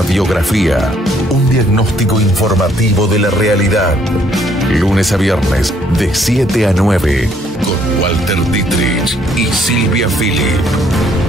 Radiografía, un diagnóstico informativo de la realidad. Lunes a viernes, de 7 a 9, con Walter Dietrich y Silvia Philip.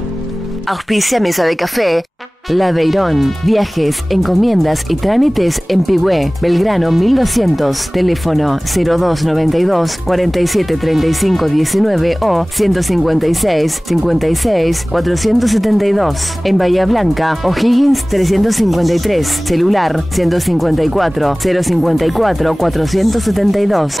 Auspicia Mesa de Café. Ladeirón, viajes, encomiendas y trámites en Pigüé, Belgrano 1200, teléfono 0292 47 35 19 o 156 56 472. En Bahía Blanca, O'Higgins 353, celular 154 054 472.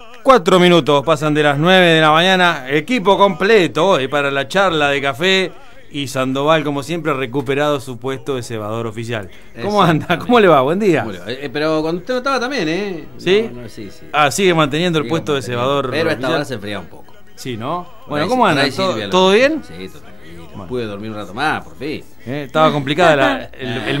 Cuatro minutos pasan de las nueve de la mañana, equipo completo hoy para la charla de café y Sandoval, como siempre, ha recuperado su puesto de cebador oficial. ¿Cómo anda? ¿Cómo le va? Buen día. Eh, pero cuando usted no estaba también, ¿eh? ¿Sí? No, no, sí, sí. Ah, sigue manteniendo el puesto de cebador Pero esta hora se enfría un poco. Sí, ¿no? Bueno, ¿cómo anda? ¿Todo, bien? Sí, todo tranquilo. Pude dormir un rato más, por fin. Eh, Estaba complicada la- el, el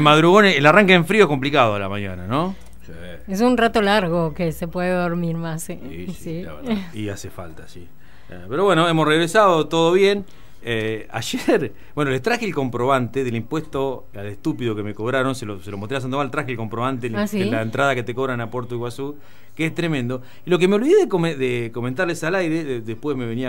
madrugón, el arranque en frío es complicado a la mañana, ¿no? Sí, Es un rato largo que se puede dormir más. ¿eh? sí, Sí. la verdad. Y hace falta, sí. Eh, Pero bueno, hemos regresado, todo bien. Eh, ayer, bueno, les traje el comprobante del impuesto al estúpido que me cobraron, se lo, se lo mostré a Sandoval, traje el comprobante Ah, ¿sí? de la entrada que te cobran a Puerto Iguazú, que es tremendo. Y lo que me olvidé de, come- de comentarles al aire, de- después me venía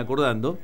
acordando,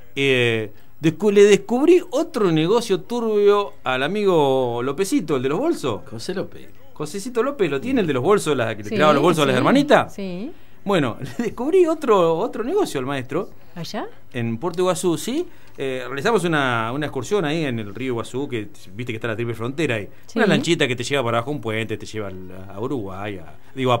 eh, descu- le descubrí otro negocio turbio al amigo Lópezito, el de los bolsos. José López. Josecito López lo tiene, el de los bolsos, la que le Sí, tiraba los bolsos a las sí, hermanitas. Sí. Bueno, le descubrí otro, otro negocio al maestro ¿Allá? en Puerto Iguazú, sí. Eh, realizamos una, una excursión ahí en el río Iguazú, que viste que está la triple frontera ahí. Sí. Una lanchita que te lleva para abajo un puente, te lleva a Uruguay, a- digo a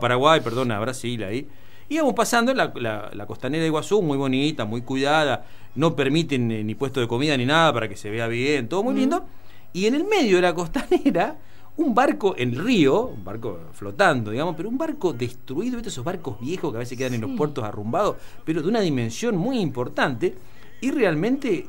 Paraguay, perdón, a Brasil ahí. Íbamos pasando la, la, la costanera de Iguazú, muy bonita, muy cuidada. No permiten eh, ni puesto de comida ni nada para que se vea bien, todo muy lindo. Y en el medio de la costanera, un barco en el río, un barco flotando, digamos, pero un barco destruido, ¿viste? esos barcos viejos que a veces quedan en los puertos arrumbados, pero de una dimensión muy importante y realmente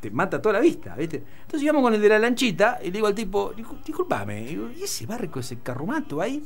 te mata toda la vista, ¿viste? Entonces íbamos con el de la lanchita y le digo al tipo, "Discul- disculpame, digo, ¿y ese barco, ese carromato ahí?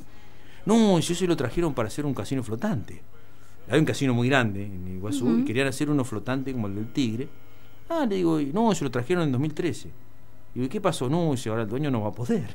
No, si eso lo trajeron para hacer un casino flotante. Hay un casino muy grande en Iguazú y querían hacer uno flotante como el del Tigre. Ah, le digo, no, se lo trajeron en 2013. Digo, ¿y qué pasó? No, dice, ahora el dueño no va a poder.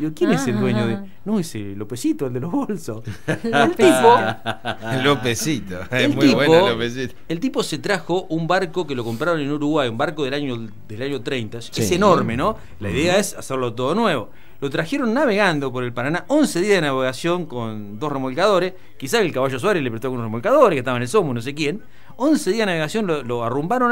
Digo, ¿quién es el dueño de.? Ah. No, ese Lópezito, el de los bolsos. el Lópezito. tipo. Lópezito, es El muy tipo, bueno Lópezito. el tipo se trajo un barco que lo compraron en Uruguay, un barco del año, del año 30. Es Sí. enorme, ¿no? La idea es hacerlo todo nuevo. Lo trajeron navegando por el Paraná, 11 días de navegación con dos remolcadores. Quizás el caballo Suárez le prestó con unos remolcadores que estaban en el Somo, no sé quién. 11 días de navegación lo, lo arrumbaron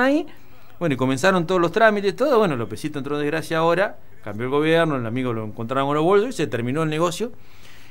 ahí. Bueno, y comenzaron todos los trámites, todo. Bueno, Lópezito entró en desgracia ahora, cambió el gobierno, el amigo lo encontraron con los bolsos y se terminó el negocio.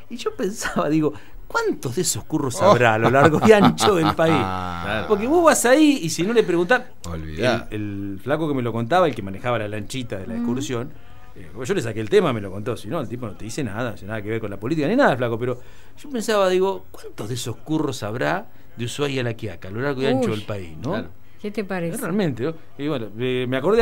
Y yo pensaba, digo, ¿cuántos de esos curros habrá a lo largo y ancho del país? Porque vos vas ahí y si no le preguntás, el, el flaco que me lo contaba, el que manejaba la lanchita de la excursión, eh, yo le saqué el tema, me lo contó, si no, el tipo no te dice nada, no tiene nada que ver con la política ni nada, flaco, pero yo pensaba, digo, ¿cuántos de esos curros habrá de Ushuaia a la Quiaca, a lo largo y ancho Uy. del país, no? Claro. ¿Qué te Es parece? Realmente, ¿no? Y bueno, eh, me acordé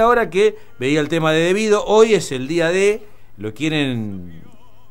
ahora que veía el tema de debido. Hoy es el día de. Lo quieren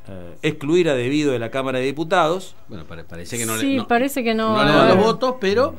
eh, excluir a debido de la Cámara de Diputados. Bueno, pare- parece que no Sí, le no- parece que no no le dan los votos, pero.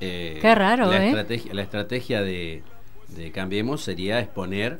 eh, Qué raro, la ¿eh? Estrategia, la estrategia de, de Cambiemos sería exponer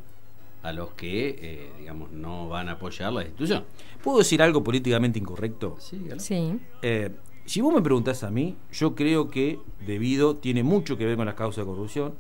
a los que, eh, digamos, no van a apoyar la institución. ¿Puedo decir algo políticamente incorrecto? Sí, claro. Sí. Eh, si vos me preguntás a mí, yo creo que Debido tiene mucho que ver con las causas de corrupción.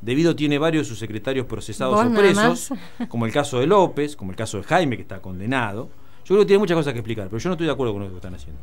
Debido tiene varios de sus secretarios procesados o presos, como el caso de López, como el caso de Jaime, que está condenado. Yo creo que tiene muchas cosas que explicar, pero yo no estoy de acuerdo con lo que están haciendo.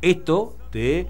Esto de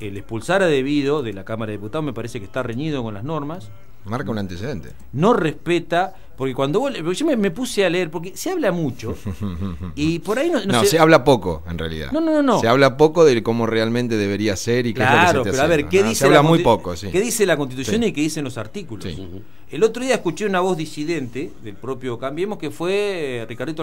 el expulsar a Debido de la Cámara de Diputados me parece que está reñido con las normas. Marca un antecedente. No respeta, porque cuando vos, yo me, me puse a leer, porque se habla mucho, y por ahí no, No, no se habla poco, en realidad. No, no, no, no. Se habla poco de cómo realmente debería ser y qué es lo que Claro, se pero a ver. ¿qué Ah, dice Se habla la muy poco, sí. ¿Qué dice la Constitución Sí. y qué dicen los artículos? Sí. El otro día escuché una voz disidente del propio Cambiemos que fue eh, Ricardito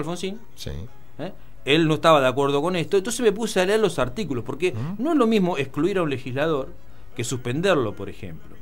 Alfonsín. Sí. ¿eh? Él no estaba de acuerdo con esto, entonces me puse a leer los artículos, porque no es lo mismo excluir a un legislador que suspenderlo, por ejemplo.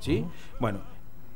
¿Sí? Bueno,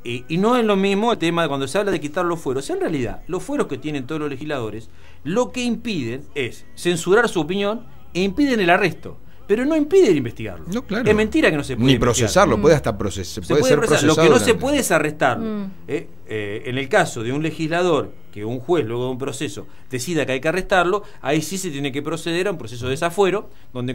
y, no es lo mismo el tema de cuando se habla de quitar los fueros. En realidad, los fueros que tienen todos los legisladores, lo que impiden es censurar su opinión e impiden el arresto. Pero no impiden investigarlo. No, claro. Es mentira que no se puede Ni investigar. procesarlo, puede hasta procesar. Se Puede, puede ser procesar. procesado. Lo que no se puede es arrestarlo. Mm. Eh, eh, en el caso de un legislador que un juez, luego de un proceso, decida que hay que arrestarlo, ahí sí se tiene que proceder a un proceso de desafuero, donde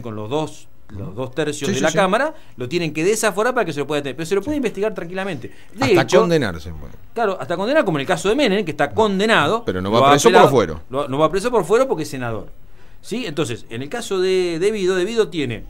con los dos los dos tercios Sí, de sí, la sí. Cámara lo tienen que desaforar para que se lo pueda tener. Pero se lo puede investigar tranquilamente. De Hasta hecho, condenarse. bueno. Claro, hasta condenar, como en el caso de Menem, que está condenado. Pero no va ha preso por fuero. lo- no va preso por fuero porque es senador. ¿Sí? Entonces, en el caso de Debido, Debido tiene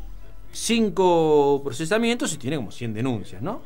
cinco procesamientos y tiene como 100 denuncias, ¿no?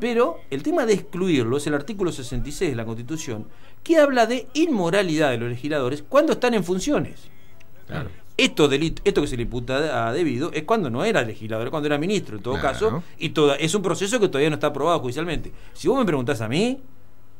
Pero el tema de excluirlo es el artículo 66 de la Constitución, que habla de inmoralidad de los legisladores cuando están en funciones. Claro. Esto, delito, esto que se le imputa a Debido es cuando no era legislador, cuando era ministro, en todo Claro. caso, y toda, es un proceso que todavía no está aprobado judicialmente. Si vos me preguntás a mí,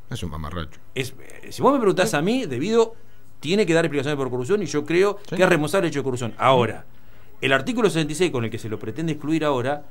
Es un mamarracho. es, eh, si vos me preguntás a mí, debido tiene que dar explicaciones por corrupción y yo creo Sí. que es responsable de hecho de corrupción. Ahora, el artículo 66 con el que se lo pretende excluir ahora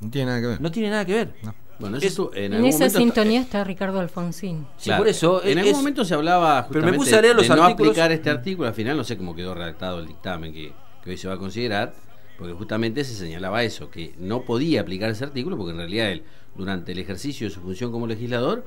No tiene nada que ver. no tiene nada que ver. No. Bueno, Es- eso en, En algún esa momento- sintonía está Ricardo Alfonsín. Sí, Claro. por eso En es- algún es- momento se hablaba Pero me puse a leer los de no artículos- aplicar este artículo. Al final no sé cómo quedó redactado el dictamen que, que hoy se va a considerar, porque justamente se señalaba eso, que no podía aplicar ese artículo porque en realidad él, durante el ejercicio de su función como legislador,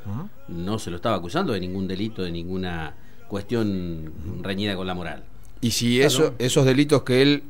no se lo estaba acusando de ningún delito, de ninguna cuestión reñida con la moral. Y si eso, esos delitos que él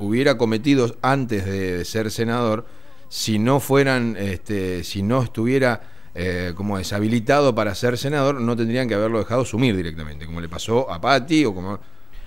hubiera cometido antes de, ser senador, si no fueran, este, si no estuviera eh, como deshabilitado para ser senador, no tendrían que haberlo dejado sumir directamente, como le pasó a Patti o como.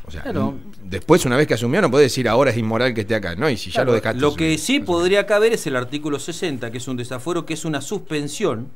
O sea, Claro. después, una vez que asumió, no puede decir ahora es inmoral que esté acá, ¿no? Y si ya Claro, lo dejaste. Lo que sí podría caber es el artículo 60, que es un desafuero, que es una suspensión.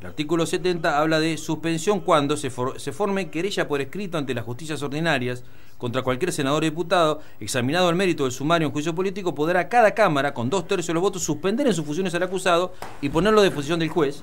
El artículo 70 habla de suspensión cuando se, for- se forme querella por escrito ante las justicias ordinarias contra cualquier senador o diputado, examinado el mérito del sumario en juicio político, podrá cada Cámara, con dos tercios de los votos, suspender en sus funciones al acusado y ponerlo a disposición del juez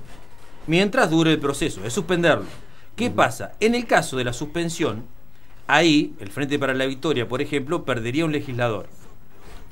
mientras dure el proceso, es suspenderlo. ¿Qué pasa? En el caso de la suspensión, ahí el Frente para la Victoria, por ejemplo, perdería un legislador.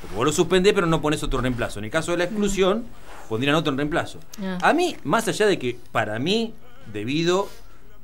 Porque vos lo suspendés, pero no pones otro reemplazo. En el caso de la exclusión, pondrían otro en reemplazo. Ah. A mí, más allá de que para mí, debido,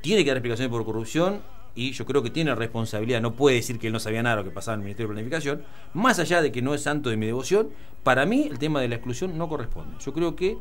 tiene que dar explicaciones por corrupción y yo creo que tiene responsabilidad, no puede decir que él no sabía nada de lo que pasaba en el Ministerio de Planificación, más allá de que no es santo de mi devoción, para mí el tema de la exclusión no corresponde. Yo creo que,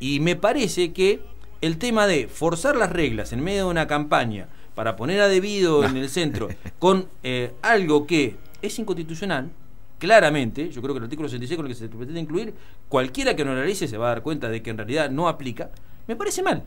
y me parece que el tema de forzar las reglas en medio de una campaña para poner a debido en el centro con eh, algo que es inconstitucional, claramente, yo creo que el artículo 66 con el que se pretende incluir, cualquiera que no lo analice se va a dar cuenta de que en realidad no aplica, me parece mal.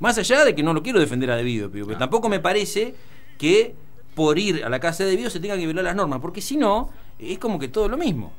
Más allá de que no lo quiero defender a debido, pero que tampoco me parece que por ir a la casa de debido se tenga que violar las normas, porque si no, es como que todo lo mismo.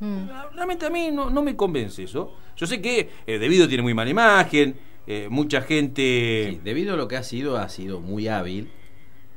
Mm. Realmente a mí no, no me convence eso. Yo sé que eh, debido tiene muy mala imagen, eh, mucha gente... Sí, debido a lo que ha sido, ha sido muy hábil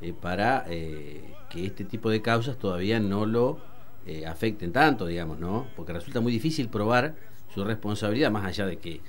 eh, para eh, que este tipo de causas todavía no lo eh, afecten tanto, digamos, ¿no? Porque resulta muy difícil probar su responsabilidad, más allá de que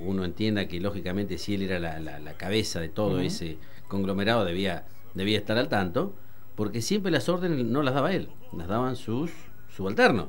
uno entienda que lógicamente si él era la, la- la cabeza de todo ese conglomerado debía, debía estar al tanto, porque siempre las órdenes no las daba él, las daban sus subalternos.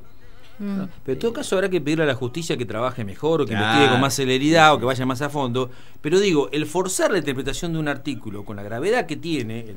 Mm. Pero en todo caso habrá que pedirle a la justicia que trabaje mejor o que Claro. investigue con más celeridad o que vaya más a fondo. Pero digo, el forzar la interpretación de un artículo con la gravedad que tiene, el,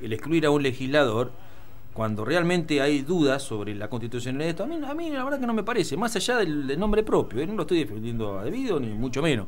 el excluir a un legislador, cuando realmente hay dudas sobre la constitucionalidad de esto, a mí, a mí la verdad que no me parece, más allá del, del nombre propio, ¿eh? no lo estoy defendiendo a debido ni mucho menos.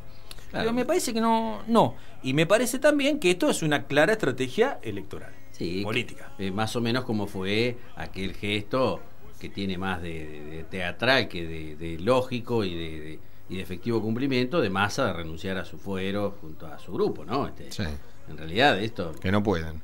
Claro. Pero me parece que no, no. Y me parece también que esto es una clara estrategia electoral, Sí, política. que, eh, más o menos como fue aquel gesto que tiene más de, de- de teatral que de, de lógico y de, de- y de efectivo cumplimiento de masa de renunciar a su fuero junto a su grupo, ¿no? Este, Sí. En realidad esto, Que no pueden.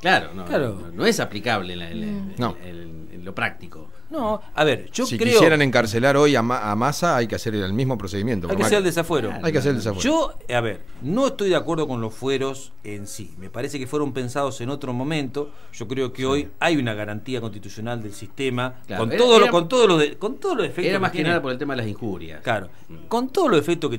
Claro, no, Claro. no, no es aplicable en, la- en No. en- en lo práctico. No, a ver, yo si creo... quisieran encarcelar hoy a, Ma- a Massa, hay que hacer el mismo procedimiento. Hay que hacer el desafuero. Hay que hacer el desafuero. Yo, a ver, no estoy de acuerdo con los fueros en sí. Me parece que fueron pensados en otro momento. Yo creo que hoy hay una garantía constitucional del sistema Claro, con era- todo lo, con todos los de- con todos los efectos Era más que tiene. nada por el tema de las injurias. Claro, con todos los efectos que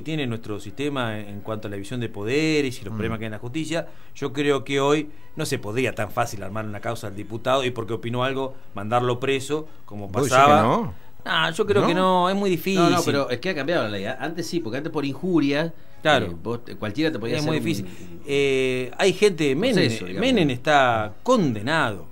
tiene nuestro sistema en cuanto a la división de poderes y los Mm. problemas que hay en la justicia, yo creo que hoy no se podría tan fácil armar una causa al diputado y porque opinó algo, mandarlo preso, como ¿Vos decís pasaba. no? Ah, yo creo ¿No? que no, es muy difícil. No, no, pero es que ha cambiado la ley. ¿eh? Antes sí, porque antes por injurias, Claro. eh, vos- cualquiera te podía es hacer muy un- difícil. Eh, hay gente, Menem. Menem está condenado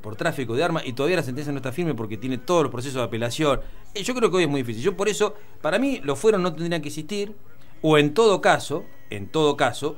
por tráfico de armas y todavía la sentencia no está firme porque tiene todos los procesos de apelación. Eh, yo creo que hoy es muy difícil. Yo por eso, para mí, los fueros no tendrían que existir o en todo caso, en todo caso,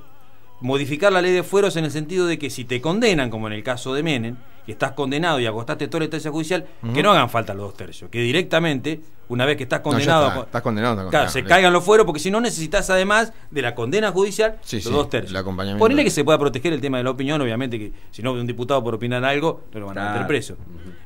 modificar la ley de fueros en el sentido de que si te condenan, como en el caso de Menem, que estás condenado y agostaste toda la instancia judicial, que no hagan falta los dos tercios, que directamente, una vez que estás No, condenado, está, estás condenado, se caigan los fueros, porque si no necesitas además de la condena judicial Sí, los sí, dos tercios. Ponele que se pueda proteger el tema de la opinión, obviamente que si no un diputado por opinar algo, no lo van a meter preso.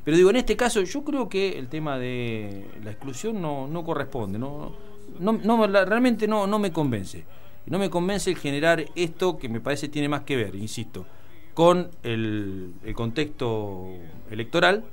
Pero digo, en este caso yo creo que el tema de la exclusión no, no corresponde, no, no, no- realmente no, no me convence. Y no me convence el generar esto que me parece tiene más que ver, insisto, con el, el contexto electoral,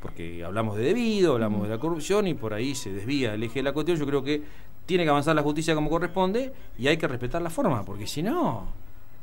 porque hablamos de debido, hablamos de la corrupción y por ahí se desvía el eje de la cuestión. Yo creo que tiene que avanzar la justicia como corresponde y hay que respetar la forma, porque si no,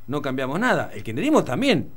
no cambiamos nada. El kirchnerismo también.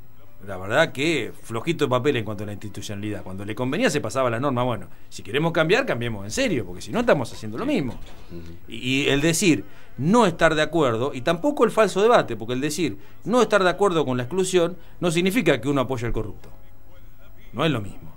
La verdad que flojito de papel en cuanto a la institucionalidad. Cuando le convenía se pasaba la norma. Bueno, si queremos cambiar, cambiemos en serio, porque si no estamos haciendo lo mismo. Y, y el decir no estar de acuerdo, y tampoco el falso debate, porque el decir no estar de acuerdo con la exclusión no significa que uno apoya al corrupto. No es lo mismo.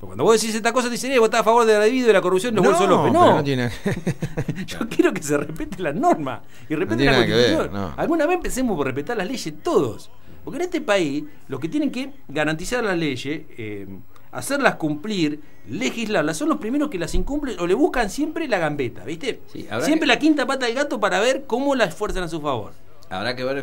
Porque cuando vos decís esta cosa, te dicen, eh, vos estás a favor de la debido y de la corrupción de los bolsos López. No, no tiene- yo quiero que se respete la norma y respete la ver, constitución. no. Alguna vez empecemos por respetar las leyes todos. Porque en este país, los que tienen que garantizar las leyes, eh, hacerlas cumplir, legislarlas, son los primeros que las incumplen o le buscan siempre la gambeta, ¿viste? Sí, siempre que- la quinta pata del gato para ver cómo la esfuerzan a su favor. Habrá que ver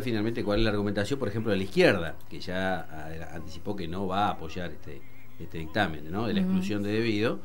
finalmente cuál es la argumentación, por ejemplo, de la izquierda, que ya ah, anticipó que no va a apoyar este, este dictamen, ¿no? De la exclusión de debido,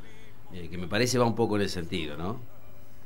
eh, que me parece va un poco en el sentido, ¿no?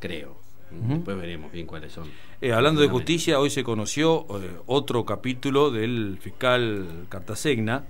Creo. Después veremos bien cuáles son. Eh, hablando de justicia, hoy se conoció eh, otro capítulo del fiscal Cartasegna,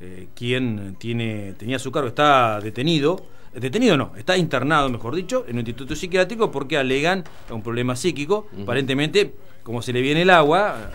eh, quien tiene, tenía su cargo, está detenido, detenido no, está internado, mejor dicho, en un instituto psiquiátrico porque alegan un problema psíquico. Aparentemente, como se le viene el agua,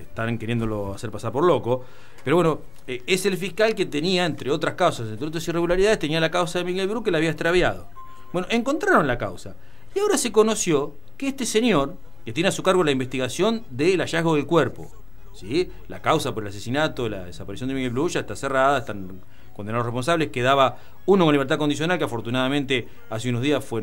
están queriéndolo hacer pasar por loco. Pero bueno, es el fiscal que tenía, entre otras causas, entre otras irregularidades, tenía la causa de Miguel Bru que la había extraviado. Bueno, encontraron la causa. Y ahora se conoció que este señor, que tiene a su cargo la investigación del hallazgo del cuerpo, ¿sí? la causa por el asesinato, la desaparición de Miguel Blue ya está cerrada, están condenados responsables, quedaba uno con libertad condicional, que afortunadamente hace unos días fue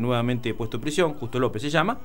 nuevamente puesto en prisión, Justo López se llama,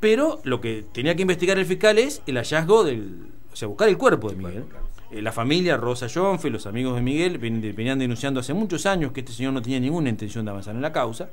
pero lo que tenía que investigar el fiscal es el hallazgo del. O sea, buscar el cuerpo de Miguel. Eh, la familia Rosa Jonfe, los amigos de Miguel, ven- venían denunciando hace muchos años que este señor no tenía ninguna intención de avanzar en la causa.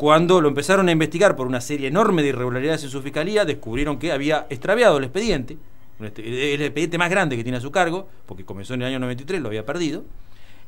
Cuando lo empezaron a investigar por una serie enorme de irregularidades en su fiscalía, descubrieron que había extraviado el expediente, este- el expediente más grande que tiene a su cargo, porque comenzó en el año 93, lo había perdido.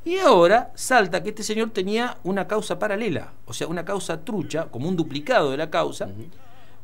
Y ahora salta que este señor tenía una causa paralela, o sea, una causa trucha, como un duplicado de la causa,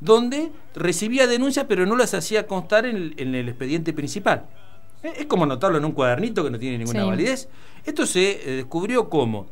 donde recibía denuncias pero no las hacía constar en el, en el expediente principal. Es como anotarlo en un cuadernito que no tiene ninguna Sí. validez. Esto se eh, descubrió como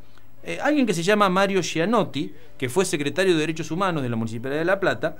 eh, alguien que se llama Mario Gianotti, que fue secretario de Derechos Humanos de la Municipalidad de La Plata,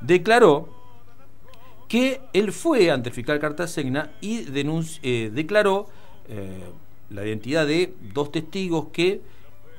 declaró que él fue ante el fiscal Cartasegna y eh, declaró eh, la identidad de dos testigos que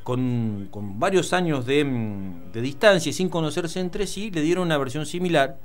con, con varios años de, mm, de distancia y sin conocerse entre sí le dieron una versión similar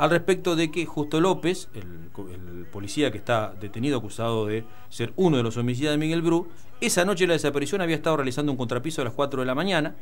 al respecto de que Justo López, el, el policía que está detenido acusado de ser uno de los homicidas de Miguel Bru, esa noche la desaparición había estado realizando un contrapiso a las 4 de la mañana,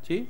¿sí?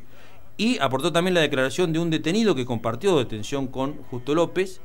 Y aportó también la declaración de un detenido que compartió detención con Justo López.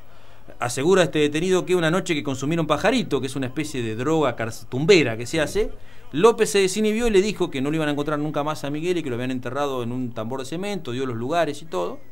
Asegura este detenido que una noche que consumieron pajarito, que es una especie de droga tumbera que se hace, López se desinhibió y le dijo que no lo iban a encontrar nunca más a Miguel y que lo habían enterrado en un tambor de cemento, dio los lugares y todo.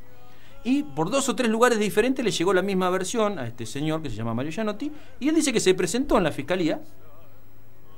Y por dos o tres lugares diferentes le llegó la misma versión a este señor que se llama Mario Gianotti, y él dice que se presentó en la fiscalía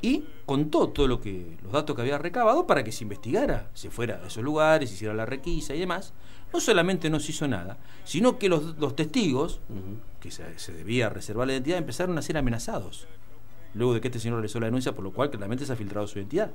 y contó todo lo los datos que había recabado para que se investigara, se fuera a esos lugares, hiciera la requisa y demás. No solamente no se hizo nada, sino que los, los testigos, que se, se debía reservar la identidad, empezaron a ser amenazados. Luego de que este señor realizó la denuncia, por lo cual claramente se ha filtrado su identidad.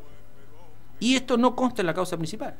Y esto no consta en la causa principal.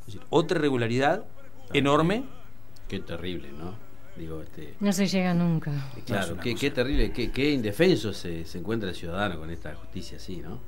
Es decir, otra irregularidad enorme. Qué terrible, ¿no? Digo, este. No se llega nunca. es Claro, qué, qué terrible, qué, qué indefenso se, se encuentra el ciudadano con esta justicia así, ¿no?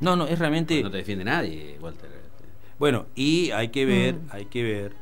No, no, es realmente. No te defiende nadie, Walter. este. Bueno, y hay que ver, Mm. hay que ver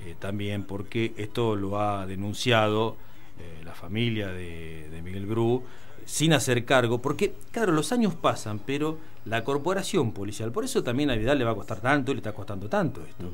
eh, también porque esto lo ha denunciado eh, la familia de, de Miguel Bru sin hacer cargo, porque claro, los años pasan, pero la corporación policial, por eso también a Vidal le va a costar tanto y le está costando tanto esto.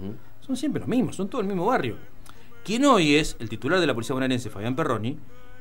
Son siempre los mismos, son todo el mismo barrio. Quien hoy es el titular de la Policía Bonaerense, Fabián Perroni,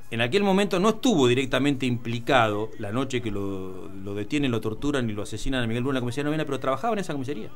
en aquel momento no estuvo directamente implicado la noche que lo, lo detienen, lo torturan y lo asesinan a Miguel Bruna en la comisaría novena, pero trabajaba en esa comisaría.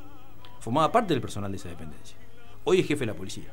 Formaba parte del personal de esa dependencia. Hoy es jefe de la policía.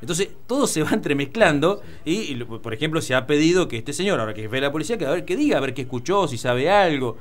Entonces, todo se va entremezclando y, por ejemplo, se ha pedido que este señor, ahora que es jefe de la policía, que a ver que diga, a ver qué escuchó, si sabe algo.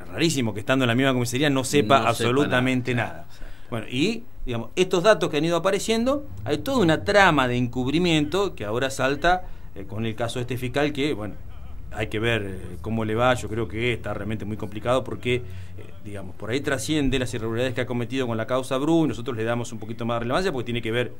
Es rarísimo que estando en la misma comisaría no sepa No sepa absolutamente nada, Bueno, y digamos, estos datos que han ido apareciendo, hay toda una trama de encubrimiento que ahora salta eh, con el caso de este fiscal que, bueno, hay que ver eh, cómo le va, yo creo que está realmente muy complicado porque, eh, digamos, por ahí trasciende las irregularidades que ha cometido con la causa Bru y nosotros le damos un poquito más de relevancia porque tiene que ver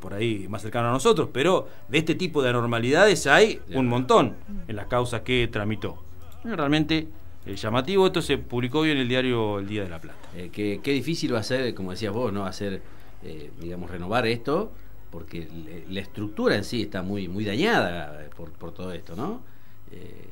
por ahí más cercano a nosotros, pero de este tipo de anormalidades hay un montón en las causas que tramitó. Realmente eh, llamativo, esto se publicó hoy en el diario El Día de la Plata. Eh, qué difícil va a ser, como decías vos, ¿no? Hacer, eh, digamos, renovar esto, porque le- la estructura en sí está muy, muy dañada eh, por, por todo esto, ¿no? Eh,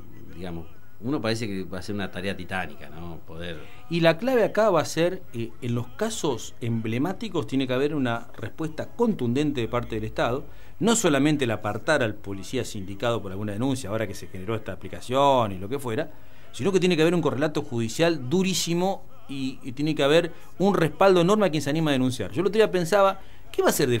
digamos, uno parece que va a ser una tarea titánica, ¿no? Poder. Y la clave acá va a ser, eh, en los casos emblemáticos tiene que haber una respuesta contundente de parte del Estado, no solamente el apartar al policía sindicado por alguna denuncia, ahora que se generó esta aplicación y lo que fuera, sino que tiene que haber un correlato judicial durísimo y, y tiene que haber un respaldo enorme a quien se anima a denunciar. Yo el otro día pensaba, ¿qué va a ser del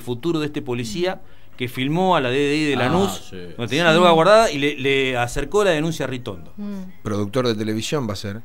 futuro de este policía que filmó a la DDI de Ah, Lanús, sí. donde tenía la droga guardada y le, le acercó la denuncia a Ritondo? Mm. Productor de televisión va a ser,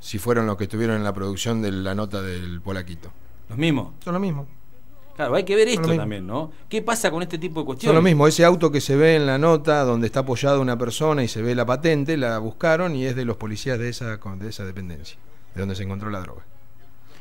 si fueron los que estuvieron en la producción de la nota del Polaquito. Los mismos. Son lo mismo. Claro, hay que ver Son esto también, ¿no? ¿Qué pasa con este tipo de Son cuestiones? lo mismo, ese auto que se ve en la nota donde está apoyada una persona y se ve la patente, la buscaron y es de los policías de esa, de esa dependencia, de donde se encontró la droga.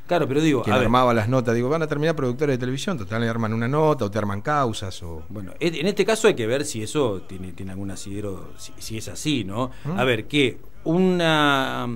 Claro, pero digo, Quien a ver, armaba las notas, digo, van a terminar productores de televisión, total, le arman una nota o te arman causas o... bueno, en este caso hay que ver si eso tiene, tiene algún asidero, si, si es así, ¿no? Mm. A ver, que una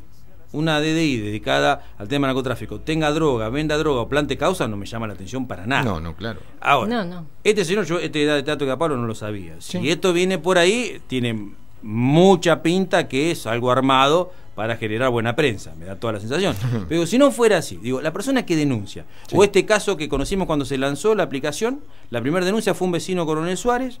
una DDI dedicada al tema del narcotráfico tenga droga, venda droga o plante causa, no me llama la atención para nada. No, no, claro. Ahora, No, no. este señor, yo este dato que da Pablo no lo sabía. Si Sí. esto viene por ahí, tiene mucha pinta que es algo armado para generar buena prensa, me da toda la sensación. Pero si no fuera así, digo, la persona que denuncia, o este caso que conocimos cuando se lanzó la aplicación, la primera denuncia fue un vecino Coronel Suárez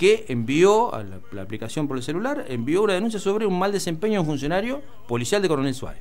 que envió a la, la aplicación por el celular, envió una denuncia sobre un mal desempeño de un funcionario policial de Coronel Suárez.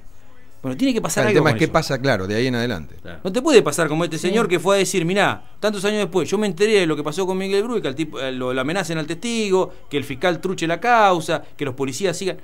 Bueno, tiene que pasar el algo tema es qué pasa, claro, de ahí en adelante. Claro. No te puede pasar como este señor que fue a decir, mirá, tantos años después, yo me enteré de lo que pasó con Miguel Bru y que al tipo, eh, lo, lo amenacen al testigo, que el fiscal truche la causa, que los policías sigan.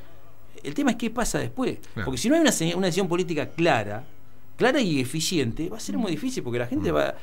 El tema es qué pasa después. Claro. Porque si no hay una, una decisión política clara, clara y eficiente, va a ser muy difícil porque la gente va.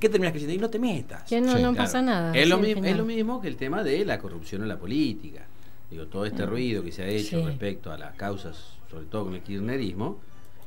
¿Qué terminas creyendo? Y no te metas. Que no, Sí, no claro. pasa nada. Es, lo sí, al mi- final. es lo mismo que el tema de la corrupción en la política. Digo, todo este ruido que se ha hecho Sí. respecto a las causas, sobre todo con el kirchnerismo,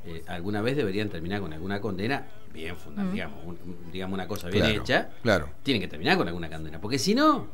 eh, alguna vez deberían terminar con alguna condena bien fundada, digamos, un- digamos una cosa bien Claro, hecha. claro. Tienen que terminar con alguna condena, porque si no,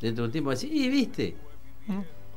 dentro de un tiempo va a decir, y viste.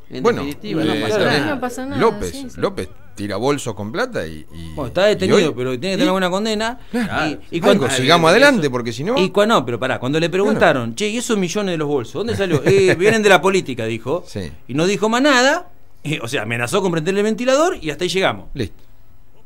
En Bueno, definitiva, eh, no pasa claro, nada. no pasa nada. López, sí, sí. López tira bolsos con plata y... y- Bueno, está detenido, y hoy- pero tiene que y- tener alguna condena. Claro. Y, y algo, cuando, sigamos eso- adelante, porque si no... y cua- no, pero pará, cuando le preguntaron, che, ¿y esos millones de los bolsos? ¿Dónde salió? "Eh, vienen de la política, dijo. Sí. Y no dijo más nada. eh, o sea, amenazó con prenderle el ventilador y hasta ahí llegamos. Listo.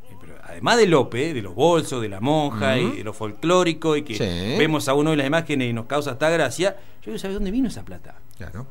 Eh, Pero además de López, de los bolsos, de la monja y de lo folclórico y que Sí. vemos a uno de las imágenes y nos causa hasta gracia, yo quiero saber dónde vino esa plata. Claro.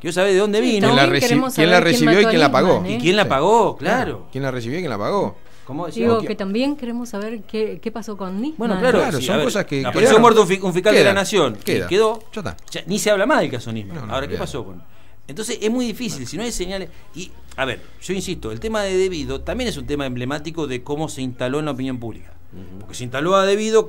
Quiero saber de dónde Sí, vino. ¿Quién la, reci- quién la quién recibió y quién la Nisman, pagó? ¿eh? ¿Y quién la pagó? Claro. ¿Quién la recibió y quién la pagó? ¿Cómo? Digo ¿Quién- que también queremos saber qué, qué pasó con Nisman. Bueno, claro, Claro, sí, son ver, cosas que Apareció quedaron. muerto un, fi- un fiscal de la nación. queda. y quedó. Ya está. Ya ni se habla más del caso Nisman. No, no, Ahora, ¿qué pasó con.? Entonces es muy difícil, si no hay señales. Y, a ver, yo insisto, el tema de debido también es un tema emblemático de cómo se instaló en la opinión pública. Porque se instaló a debido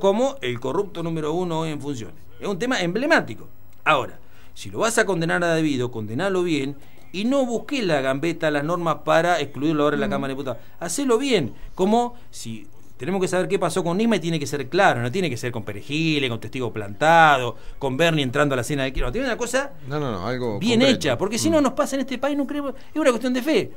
como el corrupto número uno hoy en funciones. Es un tema emblemático. Ahora, si lo vas a condenar a debido, condenalo bien y no busques la gambeta, las normas para excluirlo ahora en la Cámara de Diputados. Hacelo bien, como si tenemos que saber qué pasó con Nisma y tiene que ser claro, no tiene que ser con perejil, con testigo plantado, con Bernie entrando a la cena de Kirchner. Tiene una cosa No, no, no, algo bien concreto. hecha, porque si no nos pasa en este país, no creemos, es una cuestión de fe.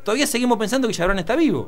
Todavía seguimos pensando que Yabrán está vivo.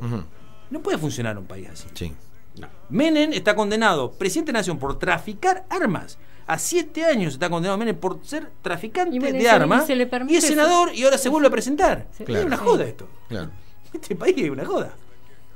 No puede funcionar un país así. Sí. No. Menem está condenado, presidente de nación, por traficar armas. A siete años está condenado Menem por ser traficante Y bueno, y de armas. y es senador y ahora se vuelve a presentar. Sí. Es Claro. una joda esto. Claro. Este país es una joda.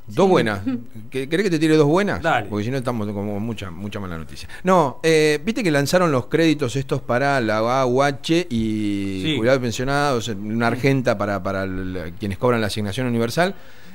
Dos buenas. ¿Que- ¿Querés que te tire dos buenas? Dale. Porque si no estamos como mucha, mucha mala noticia. No, eh, viste que lanzaron los créditos estos para la AUH y Sí. jubilados y pensionados, una argenta para, para el- quienes cobran la asignación universal.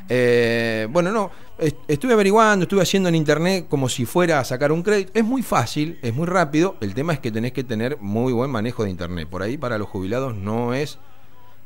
Eh, bueno, no, est- estuve averiguando, estuve haciendo en internet como si fuera a sacar un crédito. Es muy fácil, es muy rápido. El tema es que tenés que tener muy buen manejo de internet. Por ahí para los jubilados no es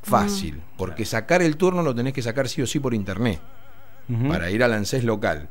fácil, porque sacar el turno lo tenés que sacar sí o sí por internet para ir al ANSES local.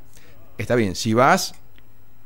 Está bien, si vas,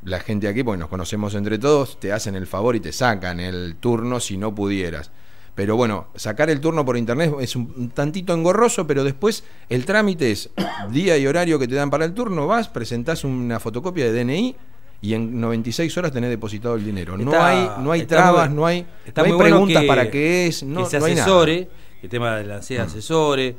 la gente aquí, porque nos conocemos entre todos, te hacen el favor y te sacan el turno si no pudieras. Pero bueno, sacar el turno por internet es un, tantito engorroso, pero después el trámite es día y horario que te dan para el turno, vas, presentás una fotocopia de DNI y en 96 horas tenés depositado el dinero. no hay, no hay trabas, muy- no hay, está no hay muy bueno preguntas que- para qué es, no, que se no hay nada. Mm. asesore, el tema de la ansiedad asesore.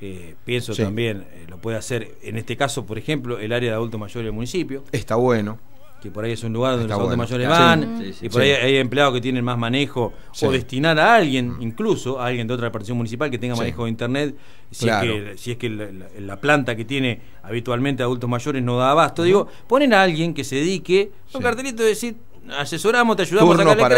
eh, pienso Sí. también, eh, lo puede hacer, en este caso, por ejemplo, el área de adultos mayores del municipio, Está bueno. Que por ahí es un lugar donde Está los adultos bueno. mayores van, Sí, sí, y por sí. ahí hay empleados que tienen más manejo. Mm. o destinar a alguien, incluso a alguien de otra repartición municipal que tenga manejo de internet, si Claro. es que, si es que la, la- la planta que tiene habitualmente adultos mayores no da abasto. Digo, ponen a alguien que se dedique, un cartelito de decir, asesoramos, te ayudamos Turno a sacarle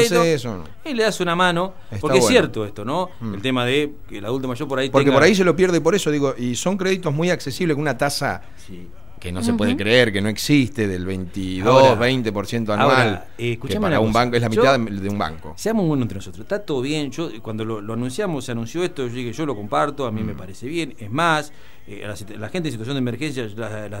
crédito, no. y le das una mano, Está porque es cierto esto, ¿no? Mm. El tema de que el adulto mayor por ahí Porque tenga- por ahí se lo pierde por eso, digo, y son créditos muy accesibles con una tasa Sí. Que no se puede creer, que no existe, del 22, Ahora- 20% anual. ahora, eh, que escuchame para un banco es la Yo- mitad de un banco. Seamos buenos entre nosotros. Está todo bien. Yo cuando lo, lo anunciamos, se anunció esto, yo dije, yo lo comparto, a mí Mm. me parece bien. Es más, eh, la, gente en situación de emergencia, las, las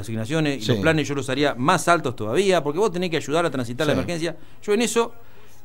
asignaciones y Sí. los planes yo los haría más altos todavía, porque vos tenés que ayudar a transitar la emergencia. Yo en eso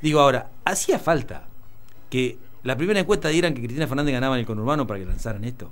digo ahora, hacía falta que la primera encuesta dieran que Cristina Fernández ganaba en el conurbano para que lanzaran esto.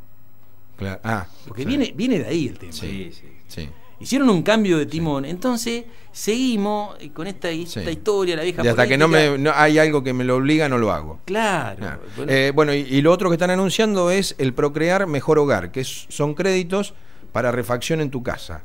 Claro. Ah, Porque sí. viene, viene de ahí el tema. Sí, sí. Sí. Hicieron un cambio de timón. Entonces, seguimos eh, con esta, esta Sí. historia, la vieja Y hasta que no, me, no hay algo que me lo obliga, no lo hago. Claro. Claro. Bueno, Eh, bueno, y, y lo otro que están anunciando es el Procrear Mejor Hogar, que es- son créditos para refacción en tu casa,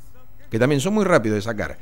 que también son muy rápidos de sacar.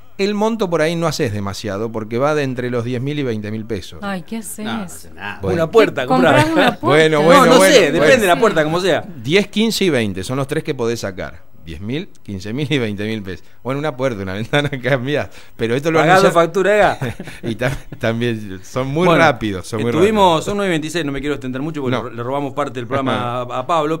El monto por ahí no haces demasiado, porque va de entre los 10 mil y 20 mil pesos. Ay, ¿qué haces? No, no hace nada. Bueno. una puerta, Comprar una puerta. Bueno, no, bueno, no bueno, sé, bueno. depende de la puerta, como sea. 10, 15 y 20 son los tres que podés sacar. 10 mil, 15 mil y 20 mil pesos. Bueno, una puerta, una ventana cambiada. Pero esto lo anuncian- factura, y tam- también son muy Bueno, rápidos. Son muy estuvimos, rápidos. son 9 y 26, no me quiero extender mucho porque No. le robamos parte del programa a, a Pablo,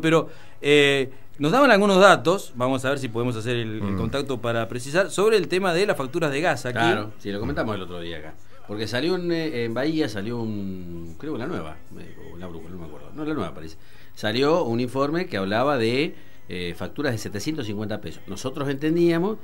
pero eh, nos daban algunos datos, vamos a ver si podemos hacer el, el Mm. contacto para precisar, sobre el tema de las facturas de gas aquí. Claro, sí, lo comentamos el otro día acá. Porque salió un, eh, en Bahía, salió un. Creo que la nueva, eh, o la brújula, no me acuerdo. No, la nueva parece. Salió un informe que hablaba de eh, facturas de 750 pesos. Nosotros entendíamos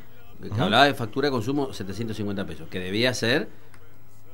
que hablaba de factura de consumo 750 pesos, que debía ser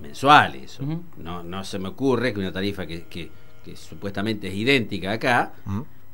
mensual eso. No, no se me ocurre que una tarifa que, que- que supuestamente es idéntica acá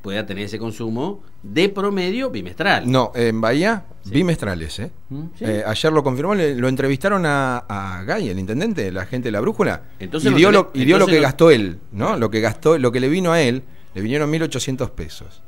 pueda tener ese consumo de promedio bimestral. No, en Bahía, Sí. bimestrales, ¿eh? Sí. Eh, ayer lo confirmó, le- lo entrevistaron a, a Gay, el intendente, la gente de la brújula, Entonces y, dio lo, y dio lo entonces que gastó él, ¿no? Lo que gastó, lo que le vino a él, le vinieron 1.800 pesos.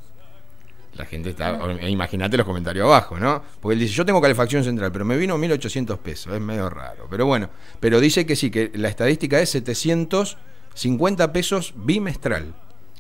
La gente está, o- imagínate los comentarios abajo, ¿no? Porque él dice, yo tengo calefacción central, pero me vino 1.800 pesos, es medio raro. Pero bueno, pero dice que sí, que la estadística es 750 pesos bimestral,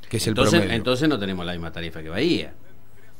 que es el entonces, promedio. entonces no tenemos la misma tarifa que Bahía.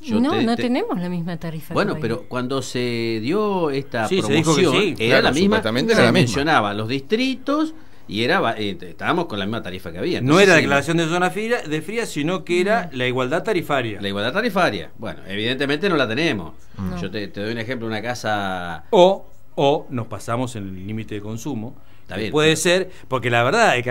Yo no, te- no te- tenemos la misma tarifa. Bueno, que pero cuando se dio esta Sí, se dijo que promoción, sí, era claro, la misma, se era la misma. mencionaba los distritos y era ba- eh, estábamos con la misma tarifa que había. no era declaración de zona fría, de fría, sino que era la igualdad tarifaria. La igualdad tarifaria. Bueno, evidentemente no la tenemos. No. Yo te, te doy un ejemplo, una casa... O, o nos pasamos en el límite de consumo. Está bien, puede pero- ser, porque la verdad es que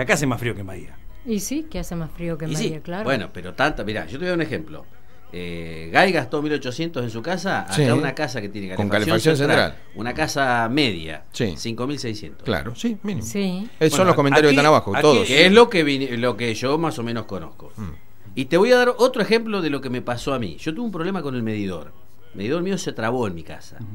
acá hace más frío que en Bahía. Y sí, que hace más frío que en Y sí, Bahía, claro. Bueno, pero tanta... Mirá, yo te doy un ejemplo. Eh, Guy gastó 1.800 en su casa, acá Sí. una casa que tiene Con calefacción central. Una casa media, Sí. 5.600. Claro, sí, mínimo. Sí. Esos son los comentarios aquí- que están abajo, aquí- todos. Que es lo que, vine- lo que yo más o menos conozco. Mm. Y te voy a dar otro ejemplo de lo que me pasó a mí. Yo tuve un problema con el medidor. El medidor mío se trabó en mi casa.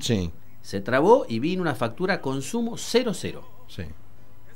Sí, Se trabó y vino una factura consumo 00. sí.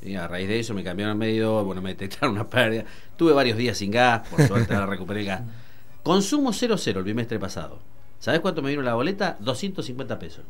Y a raíz de eso me cambiaron el medidor, bueno, me detectaron una pérdida. Tuve varios días sin gas, por suerte ahora recuperé el gas. Consumo 00 el bimestre pasado. ¿Sabes cuánto me vino la boleta? 250 pesos.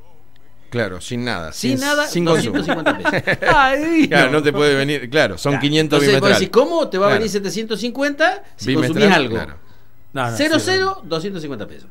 Claro, sin nada. Sin, nada, sin consumo. 250 pesos. Claro, no te puede venir, claro, son Claro. 500 Entonces, vos decís, ¿cómo te va a Claro. venir 750 si Bimestral, consumís algo? claro. No, no, 00, sí, no. 250 pesos.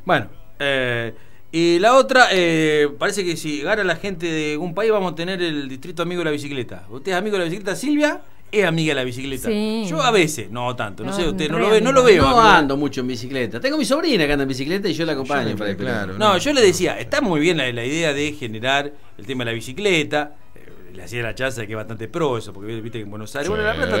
Bueno, Eh, y la otra, eh, parece que si gana la gente de un país vamos a tener el distrito amigo de la bicicleta. ¿Usted es amigo de la bicicleta, Silvia? Es amiga de la bicicleta. Sí. Yo a veces, no tanto, no, No, sé, usted no lo ve, no lo veo. No amigo. ando mucho en bicicleta. Tengo mi sobrina que anda en bicicleta y yo la acompaño Yo para ir claro. No, yo le decía, está muy bien la, la idea de generar el tema de la bicicleta. eh, Le hacía la chanza que es bastante pro eso, porque viste que en Buenos Aires, Sí. bueno, en La Plata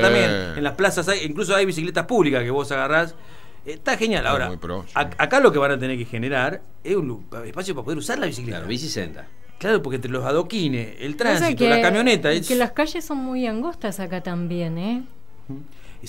también, en las plazas hay, incluso hay bicicletas públicas que vos agarrás. Está genial. Ahora, pro, sí. acá lo que van a tener que generar es un espacio para poder usar la bicicleta. Claro, bicicenta. Claro, porque entre los adoquines, el tránsito, la camioneta, es, que las calles son muy angostas acá también, ¿eh?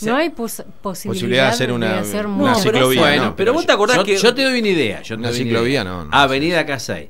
No hay pos- posibilidad, Posibilidad de hacer una- hacer una No, mucho. pero ciclovía, bueno, ¿no? pero vos te acordás yo, que- yo te doy una idea. Yo te Una doy ciclovía, idea. no, no. Avenida Casey.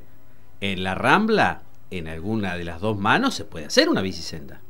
En la Rambla, en alguna de las dos manos, se puede hacer una bicicenda.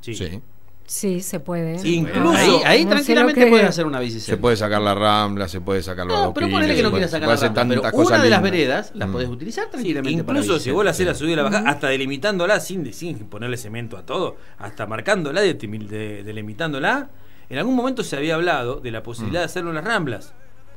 sí. Sí. Sí, se puede. Sí, incluso- ahí ahí No sé tranquilamente que- puedes hacer una bicicenda. Se puede sacar la rambla, se puede sacar los No, pero ponele que no quieras sacar puede la rambla, pero una de las veredas la Mm. podés utilizar Sí, tranquilamente para incluso si vos la haces la subida y la bajada, hasta delimitándola sin, sin ponerle cemento a todo, hasta marcándola, de- de- delimitándola, en algún momento se había hablado de la posibilidad de hacerlo en las ramblas.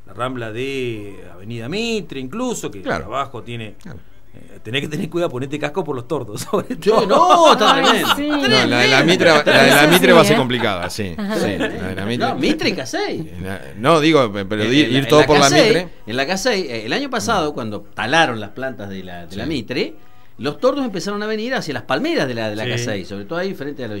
La rambla de Avenida Mitre, incluso, que Claro. abajo tiene. Claro. Eh, tenés que tener cuidado, ponete casco por los tordos. Sobre todo. no, está Ay, tremendo. sí. No, la de la Mitre, la de la Eso Mitre sí, va a ser ¿eh? complicada, sí. sí, la de la Mitre. No, Mitre y Casey. No, digo, pero En- ir, en en todo la por la Mitre. En la Casey, eh, el año pasado, cuando talaron las plantas de la, de la. Mitre, los tordos empezaron a venir hacia las palmeras de la, de la Sí. Casey, sobre todo ahí frente a los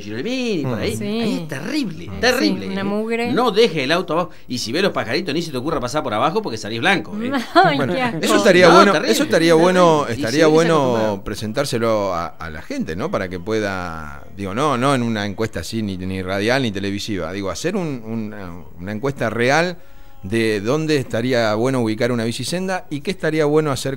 Girolmini, por Mm. ahí. Sí. Ahí es terrible, terrible. Sí, una mugre. No deje el auto abajo. Y si ve los pajaritos, ni se te ocurra pasar por abajo porque salís blanco. eh. Bueno, eso estaría No, bueno, terrible, eso estaría bueno, estaría bueno presentárselo a, a la gente, ¿no? Para que pueda, digo, no, no en una encuesta así ni, ni radial ni televisiva, digo, hacer un- una, una encuesta real de dónde estaría bueno ubicar una bicisenda y qué estaría bueno hacer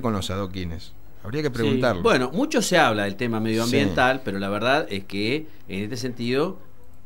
con los adoquines. Habría que preguntarlo. Bueno, mucho se habla del tema medioambiental, pero la verdad es que en este sentido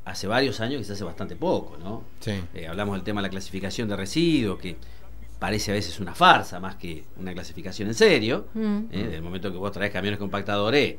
hace varios años que se hace bastante poco, ¿no? Sí. Eh, hablamos del tema de la clasificación de residuos, que parece a veces una farsa más que una clasificación en serio. Mm. ¿eh? Del momento que vos traes camiones compactadores,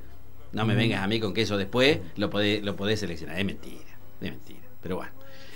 no me vengas a mí con que eso después lo podés, lo podés seleccionar. Es mentira, es mentira. Pero bueno.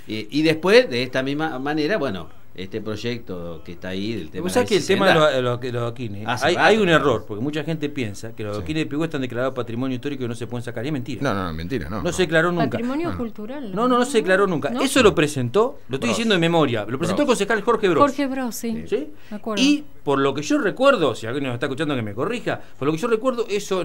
Eh, y después, de esta misma manera, bueno, este proyecto que está ahí, del tema la sabés que el tema de los, adoquines, Hace hay, hay un error, porque mucha gente piensa que los Sí. adoquines de Pigüé están declarados patrimonio histórico y no se pueden sacar. Y es mentira. No, no, no, mentira, no. No se declaró nunca. Patrimonio cultural. No, no, no se declaró nunca. ¿No? Eso lo presentó, lo estoy Bros. diciendo de memoria, lo presentó el concejal Jorge Bros. Jorge Bros, sí. ¿Sí? De acuerdo. Y por lo que yo recuerdo, si alguien nos está escuchando que me corrija, por lo que yo recuerdo, eso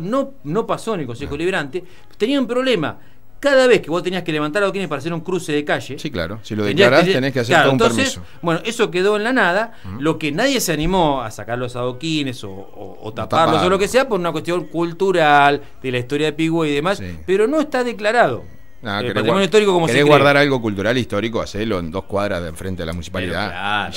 no, no pasó en el Consejo Liberante. Tenía un problema. Cada vez que vos tenías que levantar adoquines para hacer un cruce de calle, Sí, claro. Si lo declarás, que- tenés que hacer claro, todo un entonces, permiso. Bueno, eso quedó en la nada. Lo que nadie se animó a sacar los adoquines o, o- o taparlos o lo que sea por una cuestión cultural, de la historia de Pigüe y demás, Sí. pero no está declarado. Ah, el patrimonio histórico como querés guardar algo cultural histórico, hacelo en dos cuadras de enfrente de la municipalidad. Pero claro, y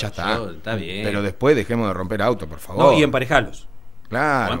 ya está. yo- está bien. Pero después dejemos de romper autos, por favor. No, y emparejalos. Claro.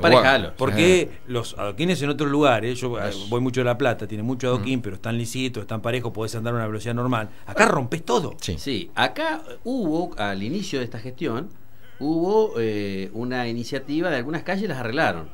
O. Porque los adoquines en otros lugares, yo eh, voy mucho a La Plata, tiene mucho Mm. adoquín, pero están lisitos, están parejos, podés andar a una velocidad normal. Acá rompes todo. Sí. Sí, acá hubo, al inicio de esta gestión, hubo eh, una iniciativa de algunas calles, las arreglaron,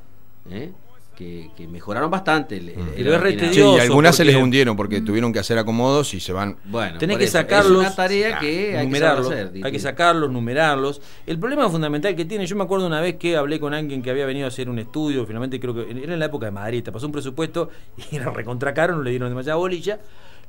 ¿eh? Que, que mejoraron bastante. el- el- re el- Sí, y algunas se les hundieron porque tuvieron que hacer acomodos y se van. Bueno, Tenés que sacarlos, Es una tarea que hay numerarlos, que hacer. hay que sacarlos, numerarlos. El problema fundamental que tiene, yo me acuerdo una vez que hablé con alguien que había venido a hacer un estudio, finalmente creo que era en la época de Madrid, te pasó un presupuesto y era recontra caro, no le dieron demasiada bolilla.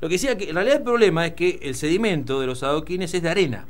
Lo que decía que en realidad el problema es que el sedimento de los adoquines es de arena.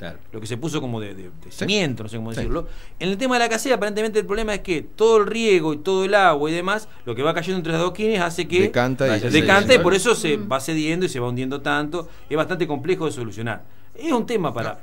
Claro. lo que se puso como de, de- de cimiento, no sé cómo Sí. decirlo. En el tema de la casera, aparentemente el problema es que todo el riego y todo el agua y demás, lo que va cayendo entre los adoquines hace que Decanta y Vaya, se- decanta y se- por eso se va cediendo y se va hundiendo tanto. Es bastante complejo de solucionar. Es un tema para.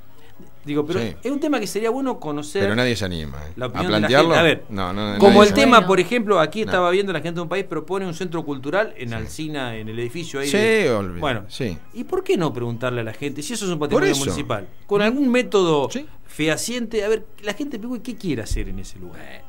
Digo, pero Sí. es un tema que sería bueno conocer. Pero nadie se anima. ¿eh? La a opinión de la plantearlo. gente. A ver, no, no, Como el tema, por ejemplo, aquí No. estaba viendo la gente de un país propone un centro cultural en Alcina, en el edificio ahí. Sí, de- Bueno, sí. ¿y por qué no preguntarle a la gente si eso es un patrimonio municipal? Con algún método Sí. fehaciente, a ver, la gente ¿qué quiere hacer en ese lugar?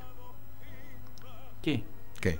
¿Qué? ¿Qué?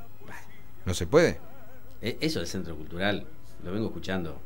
No se puede. Eh, Eso del centro cultural, lo vengo escuchando.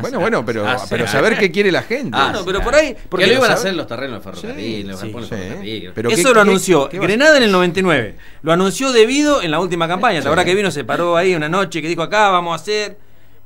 Bueno, bueno, pero, hace pero saber qué quiere la gente. Ah, no, pero por ahí- Porque porque lo iban a hacer los terrenos de ferrocarril, Sí, los sí, galpones sí. de ferrocarril. Pero Eso qué- lo qué- anunció qué Grenada en el 99. Lo anunció debido en la última campaña. La Sí. hora que vino se paró ahí una noche que dijo acá vamos a hacer.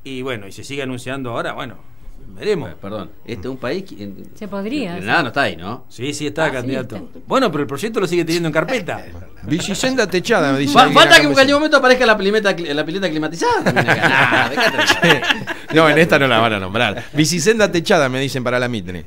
Y bueno, y se sigue anunciando ahora. Bueno, Veremos. Bueno, perdón, este es un país que. en- Se podría. Granada no está ahí, ¿no? Sí, sí, está Ah, sí, candidato. está. Bueno, pero el proyecto lo sigue teniendo en carpeta. Bicicenda techada, me dice. Falta que en cualquier momento aparezca la pileta, la pileta climatizada. No, en esta no la van a nombrar. Bicicenda techada, me dicen para la Mitre.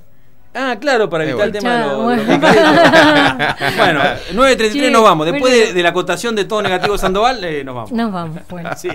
Ah, claro, para Eh, evitar el tema de bueno. Bueno, 9.33 Sí, nos vamos. Después bueno. de, de la acotación de todo negativo Sandoval, eh, nos vamos. Nos vamos. Bueno. Sí.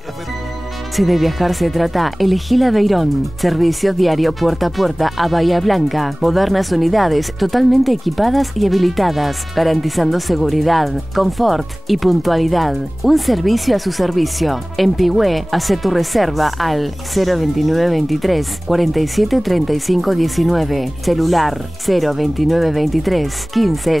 Si de viajar se trata, elegí la Beirón. Servicio diario puerta a puerta a Bahía Blanca. Modernas unidades totalmente equipadas y habilitadas, garantizando seguridad, confort y puntualidad. Un servicio a su servicio. En Pigüé, hace tu reserva al 02923 47 35 19. Celular 02923 15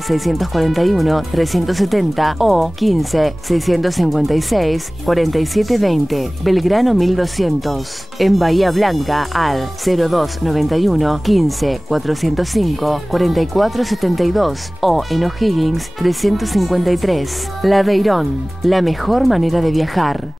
641 370 o 15 656 47 20. Belgrano 1200. En Bahía Blanca al 0291 15 405 44 72 o en O'Higgins 353. La Beirón, la mejor manera de viajar.